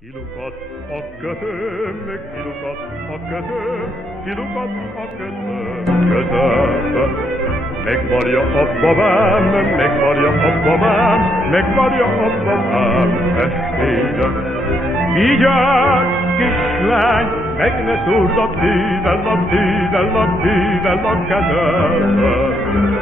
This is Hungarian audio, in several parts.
Kilukat a kötőm, kilukat a kötőm, kilukat a kötőm. Kötőm, megvarja a babám, megvarja a babám, megvarja a babám estére. Vigyázz, kislány, meg ne szúrd a tűvel, a tűvel, a tűvel a kezembe.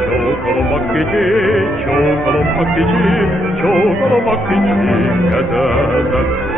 Csókolom a kicsi, csókolom a kicsi, csókolom a kicsi kezembe.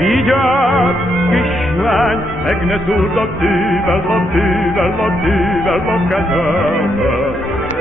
Vigyázz, kislány, meg ne szúrd a tűvel, a tűvel, a tűvel a kezembe.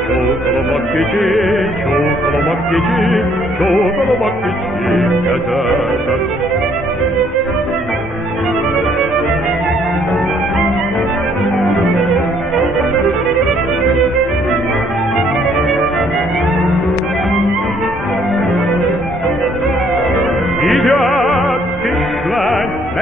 Csókolom a kicsi, csókolom a kicsi, csókolom a kicsi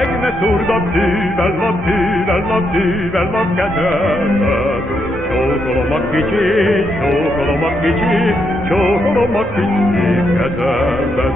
meg ne szúrd a tűvel, a tűvel, a tűvel a kezemet. Csókolom a kicsi, csókolom a kicsi, csókolom a kicsi kezemet.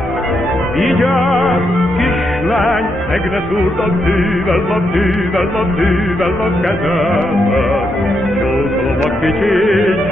Vigyázz, kislány, meg ne szúrd a tűvel, a tűvel, a tűvel a kezemet. Csókolom a kicsi,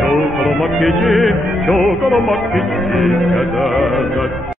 csókolom a kicsi, csókolom a kicsi kezemet.